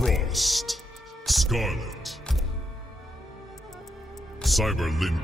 Frost. Skarlet. Cyber Lin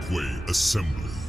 Assembly.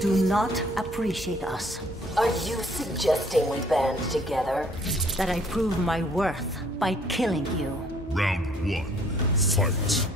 Do not appreciate us. Are you suggesting we band together? That I prove my worth by killing you. Round one. Fight.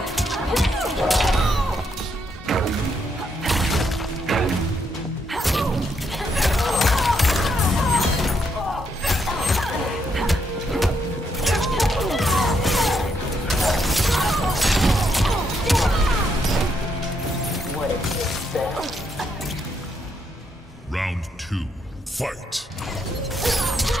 Two. Fight.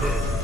Finish.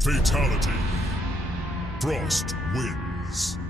Fatality. Frost wins.